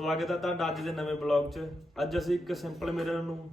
ਸਵਾਗਤ ਹੈ ਤੁਹਾਡਾ ਅੱਜ ਦੇ ਨਵੇਂ ਬਲੌਗ 'ਚ। ਅੱਜ ਅਸੀਂ ਇੱਕ ਸਿੰਪਲ ਮਿਰਰ ਨੂੰ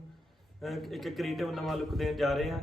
ਅਹ, ਇੱਕ ਕ੍ਰੀਏਟਿਵ ਨਵਾਂ ਲੁੱਕ ਦੇਣ ਜਾ ਰਹੇ ਹਾਂ।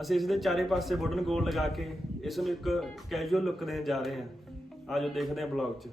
ਅਸੀਂ ਇਸ ਦੇ ਚਾਰੇ ਪਾਸੇ ਵੁਡਨ ਗੋਲ ਲਗਾ ਕੇ ਇਸ ਨੂੰ ਇੱਕ ਕੈਜੂਅਲ ਲੁੱਕ ਦੇਣ ਜਾ ਰਹੇ ਹਾਂ। ਆਜੋ ਦੇਖਦੇ ਹਾਂ ਬਲੌਗ 'ਚ।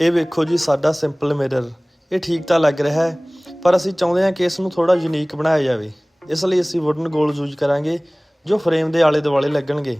ਇਹ ਵੇਖੋ ਜੀ ਸਾਡਾ ਸਿੰਪਲ ਮਿਰਰ ਇਹ ਠੀਕ ਤਾਂ ਲੱਗ ਰਿਹਾ ਹੈ ਪਰ ਅਸੀਂ ਚਾਹੁੰਦੇ ਹਾਂ ਕਿ ਇਸ ਨੂੰ ਥੋੜਾ ਯੂਨੀਕ ਬਣਾਇਆ ਜਾਵੇ। ਇਸ ਲਈ ਅਸੀਂ ਵੁਡਨ ਗੋਲ ਯੂਜ਼ ਕਰਾਂਗੇ ਜੋ ਫਰੇਮ ਦੇ ਆਲੇ ਦੁਆਲੇ ਲੱਗਣਗੇ।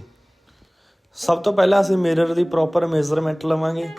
ਸਭ ਤੋਂ ਪਹਿਲਾਂ ਅਸੀਂ ਮਿਰਰ ਦੀ ਪ੍ਰੋਪਰ ਮੇਜ਼ਰਮੈਂਟ ਲਵਾਂਗੇ।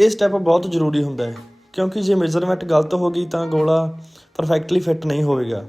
ਇਹ ਸਟੈਪ ਬਹੁਤ ਜ਼ਰੂਰੀ ਹੁੰਦਾ ਹੈ। ਕਿਉਂਕਿ ਜੇ ਮੇਜ਼ਰਮੈਂਟ ਗਲਤ ਹੋ ਗਈ ਤਾਂ ਗੋਲਾ ਪਰਫੈਕਟਲੀ ਫਿੱਟ ਨਹੀਂ ਹੋਵੇਗਾ।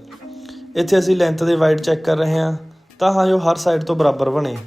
ਇੱਥੇ ਅਸੀਂ ਲੈਂਥ ਦੇ ਵਾਈਡ ਚੈੱਕ ਕਰ ਰਹੇ ਹਾਂ, ਤਾਂ ਹਾਂ ਜੋ ਹਰ ਸਾਈਡ ਤੋਂ ਬਰਾਬਰ ਬਣੇ।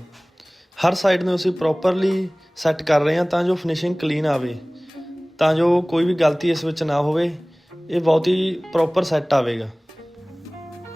ਹਰ ਸਾਈਡ ਨੂੰ ਅਸੀਂ ਪ੍ਰੋਪਰਲੀ ਸੈੱਟ ਕਰ ਰਹੇ ਹਾਂ ਤਾਂ ਜੋ ਫਿਨਿਸ਼ਿੰਗ ਕਲੀਨ ਆਵੇ। ਤਾਂ ਜੋ ਕੋਈ ਵੀ ਗਲਤੀ ਇਸ ਵਿੱਚ ਨਾ ਹੋਵੇ, ਇਹ ਬਹੁਤ ਹੀ ਪ੍ਰੋਪਰ ਸੈੱਟ ਆਵੇਗਾ।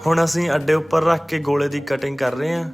ਹੁਣ ਅਸੀਂ ਅੱਡੇ ਉੱਪਰ ਰੱਖ ਕੇ ਗੋਲੇ ਦੀ ਕਟਿੰਗ ਕਰ ਰਹੇ ਹਾਂ।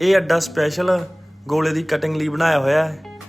ਇਹ ਅੱਡਾ ਸਪੈਸ਼ਲ ਗੋਲੇ ਦੀ ਕਟਿੰਗ ਲਈ ਬਣਾਇਆ ਹੋਇਆ ਹੈ।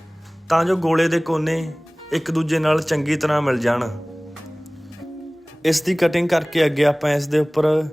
ਤਾਂ ਜੋ ਗੋਲੇ ਦੇ ਕੋਨੇ ਇੱਕ ਦੂਜੇ ਨਾਲ ਚੰਗੀ ਤਰ੍ਹਾਂ ਮਿਲ ਜਾਣ। ਇਸ ਦੀ ਕਟਿੰਗ ਕਰਕੇ ਅੱਗੇ ਆਪਾਂ ਇਸ ਦੇ ਉੱਪਰ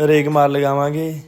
ਰੇਗਮਾਰ ਲਗਾਵਾਂਗੇ।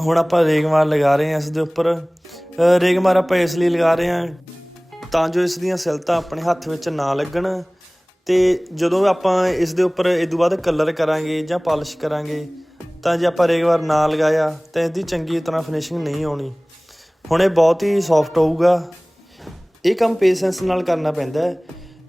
ਹੁਣ ਆਪਾਂ ਰੇਗਮਾਰ ਲਗਾ ਰਹੇ ਹਾਂ ਇਸ ਦੇ ਉੱਪਰ। ਅ, ਰੇਗਮਾਰ ਆਪਾਂ ਇਸ ਲਈ ਲਗਾ ਰਹੇ ਹਾਂ ਤਾਂ ਜੋ ਇਸ ਦੀਆਂ ਸਿਲਤਾਂ ਆਪਣੇ ਹੱਥ ਵਿੱਚ ਨਾ ਲੱਗਣ ਤੇ ਜਦੋਂ ਆਪਾਂ ਇਸ ਦੇ ਉੱਪਰ ਇਸ ਤੋਂ ਬਾਅਦ ਕਲਰ ਕਰਾਂਗੇ ਜਾਂ ਪਾਲਿਸ਼ ਕਰਾਂਗੇ ਤਾਂ ਜੇ ਆਪਾਂ ਰੇਗਮਾਰ ਨਾ ਲਗਾਇਆ ਤਾਂ ਇਹਦੀ ਚੰਗੀ ਤਰ੍ਹਾਂ ਫਿਨਿਸ਼ਿੰਗ ਨਹੀਂ ਆਉਣੀ ਹੁਣ ਇਹ ਬਹੁਤ ਹੀ ਸੌਫਟ ਹੋਊਗਾ। ਇਹ ਕੰਮ ਪੇਸ਼ੈਂਸ ਨਾਲ ਕਰਨਾ ਪੈਂਦਾ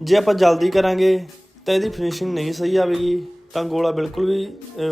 ਜੇ ਆਪਾਂ ਜਲਦੀ ਕਰਾਂਗੇ ਤਾਂ ਇਹਦੀ ਫਿਨਿਸ਼ਿੰਗ ਨਹੀਂ ਸਹੀ ਆਵੇਗੀ, ਤਾਂ ਗੋਲਾ ਬਿਲਕੁਲ ਵੀ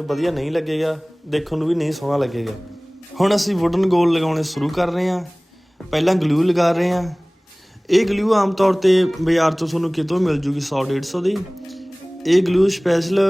ਵਧੀਆ ਨਹੀਂ ਲੱਗੇਗਾ, ਦੇਖਣ ਨੂੰ ਵੀ ਨਹੀਂ ਸੋਹਣਾ ਲੱਗੇਗਾ। ਹੁਣ ਅਸੀਂ ਵੁਡਨ ਗੋਲ ਲਗਾਉਣੇ ਸ਼ੁਰੂ ਕਰ ਰਹੇ ਹਾਂ। ਪਹਿਲਾਂ ਗਲੂ ਲਗਾ ਰਹੇ ਹਾਂ। ਇਹ ਗਲੂ ਆਮ ਤੌਰ ਤੇ ਬਾਜ਼ਾਰ ਤੋਂ ਤੁਹਾਨੂੰ ਕਿਤੋਂ ਮਿਲ ਜੂਗੀ 100 150 ਦੀ। ਇਹ ਗਲੂ ਸਪੈਸ਼ਲ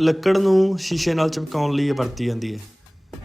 ਲੱਕੜ ਨੂੰ ਸ਼ੀਸ਼ੇ ਨਾਲ ਚਿਪਕਾਉਣ ਲਈ ਵਰਤੀ ਜਾਂਦੀ ਹੈ।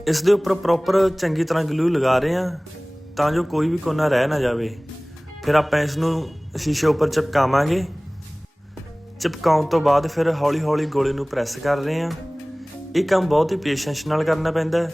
ਇਸ ਦੇ ਉੱਪਰ ਪ੍ਰੋਪਰ ਚੰਗੀ ਤਰ੍ਹਾਂ ਗਲੂ ਲਗਾ ਰਹੇ ਹਾਂ, ਤਾਂ ਜੋ ਕੋਈ ਵੀ ਕੋਨਾ ਰਹਿ ਨਾ ਜਾਵੇ। ਫਿਰ ਆਪਾਂ ਇਸ ਨੂੰ ਸ਼ੀਸ਼ੇ ਉੱਪਰ ਚਿਪਕਾਵਾਂਗੇ। ਚਿਪਕਾਉਣ ਤੋਂ ਬਾਅਦ ਫਿਰ ਹੌਲੀ-ਹੌਲੀ ਗੋਲੇ ਨੂੰ ਪ੍ਰੈਸ ਕਰ ਰਹੇ ਹਾਂ। ਇਹ ਕੰਮ ਬਹੁਤ ਹੀ ਪੇਸ਼ੈਂਸ ਨਾਲ ਕਰਨਾ ਪੈਂਦਾ ਹੈ।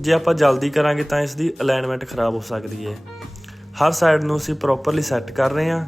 ਜੇ ਆਪਾਂ ਜਲਦੀ ਕਰਾਂਗੇ ਤਾਂ ਇਸ ਦੀ ਅਲਾਈਨਮੈਂਟ ਖਰਾਬ ਹੋ ਸਕਦੀ ਹੈ। ਹਰ ਸਾਈਡ ਨੂੰ ਅਸੀਂ ਪ੍ਰੋਪਰਲੀ ਸੈੱਟ ਕਰ ਰਹੇ ਹਾਂ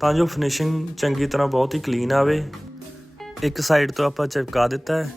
ਤਾਂ ਜੋ ਫਿਨਿਸ਼ਿੰਗ ਚੰਗੀ ਤਰ੍ਹਾਂ ਬਹੁਤ ਹੀ ਕਲੀਨ ਆਵੇ। ਇੱਕ ਸਾਈਡ ਤੋਂ ਆਪਾਂ ਚਿਪਕਾ ਦਿੱਤਾ ਹੈ।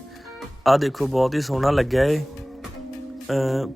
ਆਹ ਦੇਖੋ, ਬਹੁਤ ਹੀ ਸੋਹਣਾ ਲੱਗਿਆ ਏ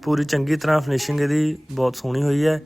ਪੂਰੀ ਚੰਗੀ ਤਰ੍ਹਾਂ ਫਿਨਿਸ਼ਿੰਗ ਇਹਦੀ ਬਹੁਤ ਸੋਹਣੀ ਹੋਈ ਹੈ।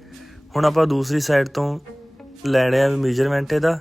ਹੁਣ ਆਪਾਂ ਦੂਸਰੀ ਸਾਈਡ ਤੋਂ ਲੈਣੇ ਆ ਮੇਜਰਮੈਂਟ ਇਹਦਾ।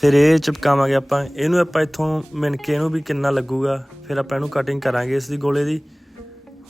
ਫਿਰ ਇਹ ਚਿਪਕਾਵਾਂਗੇ ਆਪਾਂ। ਇਹਨੂੰ ਆਪਾਂ ਇੱਥੋਂ ਮਿਣ ਕੇ ਇਹਨੂੰ ਵੀ ਕਿੰਨਾ ਲੱਗੂਗਾ, ਫਿਰ ਆਪਾਂ ਇਹਨੂੰ ਕਟਿੰਗ ਕਰਾਂਗੇ ਇਸ ਦੀ ਗੋਲੇ ਦੀ।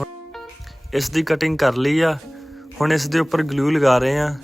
ਹੁਣ ਇਸ ਦੀ ਕਟਿੰਗ ਕਰ ਲਈ ਆ। ਹੁਣ ਇਸ ਦੇ ਉੱਪਰ ਗਲੂ ਲਗਾ ਰਹੇ ਆ।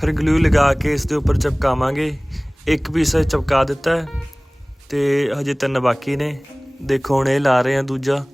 ਫਿਰ ਗਲੂ ਲਗਾ ਕੇ ਇਸ ਦੇ ਉੱਪਰ ਚਿਪਕਾਵਾਂਗੇ। ਇੱਕ ਪੀਸ ਚਿਪਕਾ ਦਿੱਤਾ ਹੈ ਤੇ ਹਜੇ ਤਿੰਨ ਬਾਕੀ ਨੇ। ਦੇਖੋ ਹੁਣ ਇਹ ਲਾ ਰਹੇ ਆ ਦੂਜਾ।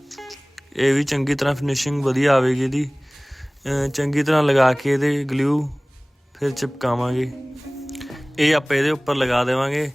ਇਹ ਵੀ ਚੰਗੀ ਤਰ੍ਹਾਂ ਫਿਨਿਸ਼ਿੰਗ ਵਧੀਆ ਆਵੇਗੀ ਇਹਦੀ। ਚੰਗੀ ਤਰ੍ਹਾਂ ਲਗਾ ਕੇ ਇਹਦੇ ਗਲੂ ਫਿਰ ਚਿਪਕਾਵਾਂਗੇ। ਇਹ ਆਪਾਂ ਇਹਦੇ ਉੱਪਰ ਲਗਾ ਦੇਵਾਂਗੇ।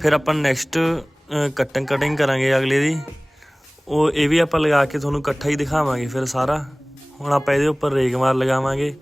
ਫਿਰ ਆਪਾਂ ਨੈਕਸਟ ਕਟਿੰਗ ਕਟਿੰਗ ਕਰਾਂਗੇ ਅਗਲੇ ਦੀ। ਉਹ ਇਹ ਵੀ ਆਪਾਂ ਲਗਾ ਕੇ ਤੁਹਾਨੂੰ ਇਕੱਠਾ ਹੀ ਦਿਖਾਵਾਂਗੇ ਫਿਰ ਸਾਰਾ। ਹੁਣ ਆਪਾਂ ਇਹਦੇ ਉੱਪਰ ਰੇਗਮਾਰ ਲਗਾਵਾਂਗੇ।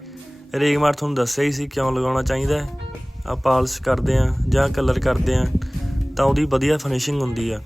ਰੇਗਮਾਰ ਤੁਹਾਨੂੰ ਦੱਸਿਆ ਹੀ ਸੀ ਕਿਉਂ ਲਗਾਉਣਾ ਚਾਹੀਦਾ ਹੈ। ਆਪਾਂ ਪਾਲਿਸ਼ ਕਰਦੇ ਆ ਜਾਂ ਕਲਰ ਕਰਦੇ ਆ ਤਾਂ ਉਹਦੀ ਵਧੀਆ ਫਿਨਿਸ਼ਿੰਗ ਹੁੰਦੀ ਆ।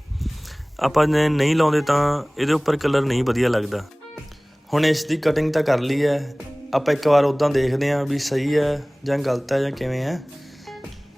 ਆਪਾਂ ਜੇ ਨਹੀਂ ਲਾਉਂਦੇ ਤਾਂ ਇਹਦੇ ਉੱਪਰ ਕਲਰ ਨਹੀਂ ਵਧੀਆ ਲੱਗਦਾ। ਹੁਣ ਇਸ ਦੀ ਕਟਿੰਗ ਤਾਂ ਕਰ ਲਈ ਹੈ। ਆਪਾਂ ਇੱਕ ਵਾਰ ਉਦਾਂ ਦੇਖਦੇ ਹਾਂ ਵੀ ਸਹੀ ਹੈ ਜਾਂ ਗਲਤ ਹੈ ਜਾਂ ਕਿਵੇਂ ਹੈ।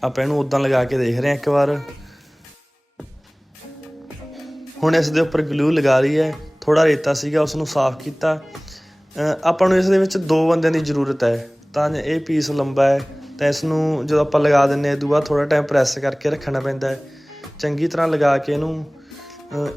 ਆਪਾਂ ਇਹਨੂੰ ਉਦਾਂ ਲਗਾ ਕੇ ਦੇਖ ਰਹੇ ਹਾਂ ਇੱਕ ਵਾਰ। ਹੁਣ ਇਸ ਦੇ ਉੱਪਰ ਗਲੂ ਲਗਾ ਲਈ ਹੈ। ਥੋੜਾ ਰੇਤਾ ਸੀਗਾ ਉਸ ਨੂੰ ਸਾਫ਼ ਕੀਤਾ। ਆਪਾਂ ਨੂੰ ਇਸ ਦੇ ਵਿੱਚ ਦੋ ਬੰਦਿਆਂ ਦੀ ਜ਼ਰੂਰਤ ਹੈ। ਤਾਂ ਇਹ ਪੀਸ ਲੰਬਾ ਹੈ, ਤਾਂ ਇਸ ਨੂੰ ਜਦੋਂ ਆਪਾਂ ਲਗਾ ਦਿੰਨੇ ਆ ਦੂਆ ਥੋੜਾ ਟਾਈਮ ਪ੍ਰੈਸ ਕਰਕੇ ਰੱਖਣਾ ਪੈਂਦਾ ਹੈ। ਚੰਗੀ ਤਰ੍ਹਾਂ ਲਗਾ ਕੇ ਇਹਨੂੰ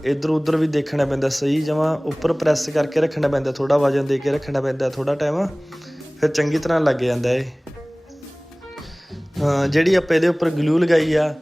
ਇਧਰ ਉਧਰ ਵੀ ਦੇਖਣਾ ਪੈਂਦਾ ਸਹੀ ਜਮਾ, ਉੱਪਰ ਪ੍ਰੈਸ ਕਰਕੇ ਰੱਖਣਾ ਪੈਂਦਾ ਥੋੜਾ ਵਜਨ ਦੇ ਕੇ ਰੱਖਣਾ ਪੈਂਦਾ ਥੋੜਾ ਟਾਈਮ ਫਿਰ ਚੰਗੀ ਤਰ੍ਹਾਂ ਲੱਗ ਜਾਂਦਾ ਏ ਜਿਹੜੀ ਆਪਾਂ ਇਹਦੇ ਉੱਪਰ ਗਲੂ ਲਗਾਈ ਆ,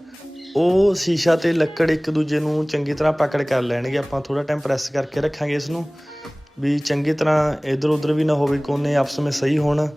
ਉਹ ਸ਼ੀਸ਼ਾ ਤੇ ਲੱਕੜ ਇੱਕ ਦੂਜੇ ਨੂੰ ਚੰਗੀ ਤਰ੍ਹਾਂ ਪਕੜ ਕਰ ਲੈਣਗੇ, ਆਪਾਂ ਥੋੜਾ ਟਾਈਮ ਪ੍ਰੈਸ ਕਰਕੇ ਰੱਖਾਂਗੇ ਇਸ ਨੂੰ। ਵੀ ਚੰਗੀ ਤਰ੍ਹਾਂ ਇਧਰ ਉਧਰ ਵੀ ਨਾ ਹੋਵੇ, ਕੋਨੇ ਆਪਸ ਵਿੱਚ ਸਹੀ ਹੋਣ,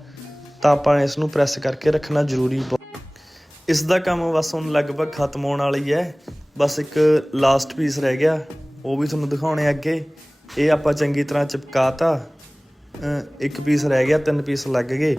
ਤਾਂ ਆਪਾਂ ਇਸ ਨੂੰ ਪ੍ਰੈਸ ਕਰਕੇ ਰੱਖਣਾ ਜ਼ਰੂਰੀ ਬਹੁਤ। ਇਸ ਦਾ ਕੰਮ ਬਸ ਹੁਣ ਲਗਭਗ ਖਤਮ ਹੋਣ ਵਾਲੀ ਹੈ। ਬਸ ਇੱਕ ਲਾਸਟ ਪੀਸ ਰਹਿ ਗਿਆ, ਉਹ ਵੀ ਤੁਹਾਨੂੰ ਦਿਖਾਉਣੇ ਅੱਗੇ। ਇਹ ਆਪਾਂ ਚੰਗੀ ਤਰ੍ਹਾਂ ਚਿਪਕਾਤਾ। ਅਹ ਇੱਕ ਪੀਸ ਰਹਿ ਗਿਆ, ਤਿੰਨ ਪੀਸ ਲੱਗ ਗਏ।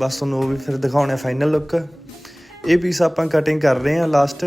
ਬਸ ਤੁਹਾਨੂੰ ਉਹ ਵੀ ਫਿਰ ਦਿਖਾਉਣੇ ਫਾਈਨਲ ਲੁੱਕ ਇਹ ਪੀਸ ਆਪਾਂ ਕਟਿੰਗ ਕਰ ਰਹੇ ਹਾਂ ਲਾਸਟ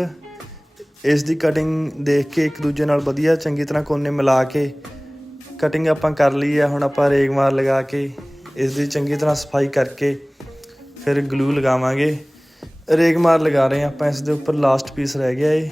ਇਸ ਦੀ ਕਟਿੰਗ ਦੇਖ ਕੇ ਇੱਕ ਦੂਜੇ ਨਾਲ ਵਧੀਆ ਚੰਗੀ ਤਰ੍ਹਾਂ ਕੋਨੇ ਮਿਲਾ ਕੇ ਕਟਿੰਗ ਆਪਾਂ ਕਰ ਲਈ ਆ। ਹੁਣ ਆਪਾਂ ਰੇਗਮਾਰ ਲਗਾ ਕੇ ਇਸ ਦੀ ਚੰਗੀ ਤਰ੍ਹਾਂ ਸਫ਼ਾਈ ਕਰਕੇ ਫਿਰ ਗਲੂ ਲਗਾਵਾਂਗੇ। ਰੇਗਮਾਰ ਲਗਾ ਰਹੇ ਹਾਂ ਆਪਾਂ, ਇਸ ਦੇ ਉੱਪਰ ਲਾਸਟ ਪੀਸ ਰਹਿ ਗਿਆ ਇਹ।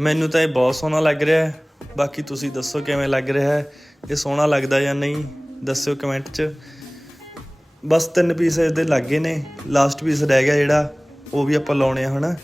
ਮੈਨੂੰ ਤਾਂ ਇਹ ਬਹੁਤ ਸੋਹਣਾ ਲੱਗ ਰਿਹਾ ਹੈ। ਬਾਕੀ ਤੁਸੀਂ ਦੱਸੋ ਕਿਵੇਂ ਲੱਗ ਰਿਹਾ ਹੈ? ਇਹ ਸੋਹਣਾ ਲੱਗਦਾ ਜਾਂ ਨਹੀਂ? ਦੱਸਿਓ ਕਮੈਂਟ 'ਚ। ਬਸ ਤਿੰਨ ਪੀਸ ਇਹਦੇ ਲੱਗੇ ਨੇ। ਲਾਸਟ ਪੀਸ ਰਹਿ ਗਿਆ ਜਿਹੜਾ, ਉਹ ਵੀ ਆਪਾਂ ਲਾਉਣੇ ਆ, ਹਨਾ?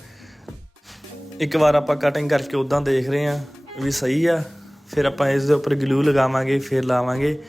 ਇੱਕ ਵਾਰ ਆਪਾਂ ਕਟਿੰਗ ਕਰਕੇ ਉਦਾਂ ਦੇਖ ਰਹੇ ਆ ਵੀ ਸਹੀ ਆ। ਫਿਰ ਆਪਾਂ ਇਸ ਦੇ ਉੱਪਰ ਗਲੂ ਲਗਾਵਾਂਗੇ, ਫਿਰ ਲਾਵਾਂਗੇ।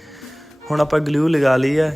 ਹੁਣ ਆਪਾਂ ਗਲੂ ਲਗਾ ਲਈ ਆ।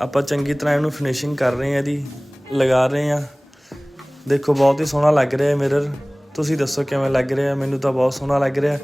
ਆਪਾਂ ਚੰਗੀ ਤਰ੍ਹਾਂ ਇਹਨੂੰ ਫਿਨਿਸ਼ਿੰਗ ਕਰ ਰਹੇ ਆ ਇਹਦੀ। ਲਗਾ ਰਹੇ ਆ ਦੇਖੋ, ਬਹੁਤ ਹੀ ਸੋਹਣਾ ਲੱਗ ਰਿਹਾ ਹੈ ਮਿਰਰ ਤੁਸੀਂ ਦੱਸੋ ਕਿਵੇਂ ਲੱਗ ਰਿਹਾ? ਮੈਨੂੰ ਤਾਂ ਬਹੁਤ ਸੋਹਣਾ ਲੱਗ ਰਿਹਾ।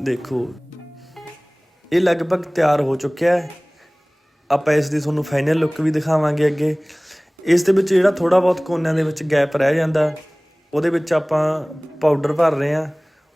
ਦੇਖੋ, ਇਹ ਲਗਭਗ ਤਿਆਰ ਹੋ ਚੁੱਕਿਆ ਹੈ। ਆਪਾਂ ਇਸ ਦੀ ਤੁਹਾਨੂੰ ਫਾਈਨਲ ਲੁੱਕ ਵੀ ਦਿਖਾਵਾਂਗੇ ਅੱਗੇ। ਇਸ ਦੇ ਵਿੱਚ ਜਿਹੜਾ ਥੋੜਾ ਬਹੁਤ ਕੋਨਿਆਂ ਦੇ ਵਿੱਚ ਗੈਪ ਰਹਿ ਜਾਂਦਾ, ਉਹਦੇ ਵਿੱਚ ਆਪਾਂ ਪਾਊਡਰ ਭਰ ਰਹੇ ਆ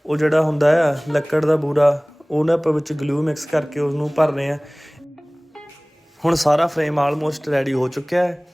ਉਹ ਜਿਹੜਾ ਹੁੰਦਾ ਆ, ਲੱਕੜ ਦਾ ਬੂਰਾ, ਉਹਨਾਂ ਆਪਾਂ ਵਿੱਚ ਗਲੂ ਮਿਕਸ ਕਰਕੇ ਉਸ ਨੂੰ ਭਰ ਰਹੇ ਆ ਹੁਣ ਸਾਰਾ ਫਰੇਮ ਆਲਮੋਸਟ ਰੈਡੀ ਹੋ ਚੁੱਕਿਆ ਹੈ।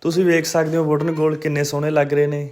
ਤੁਸੀਂ ਵੇਖ ਸਕਦੇ ਹੋ ਵੁਡਨ ਗੋਲ ਕਿੰਨੇ ਸੋਹਣੇ ਲੱਗ ਰਹੇ ਨੇ।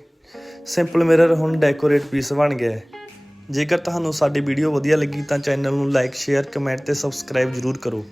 ਸਿੰਪਲ ਮਿਰਰ ਹੁਣ ਡੈਕੋਰੇਟ ਪੀਸ ਬਣ ਗਿਆ ਹੈ। ਜੇਕਰ ਤੁਹਾਨੂੰ ਸਾਡੀ ਵੀਡੀਓ ਵਧੀਆ ਲੱਗੀ ਤਾਂ ਚੈਨਲ ਨੂੰ ਲਾਈਕ ਸ਼ੇਅਰ ਕਮੈਂਟ ਤੇ ਸਬਸਕ੍ਰਾਈਬ ਜ਼ਰੂਰ ਕਰੋ।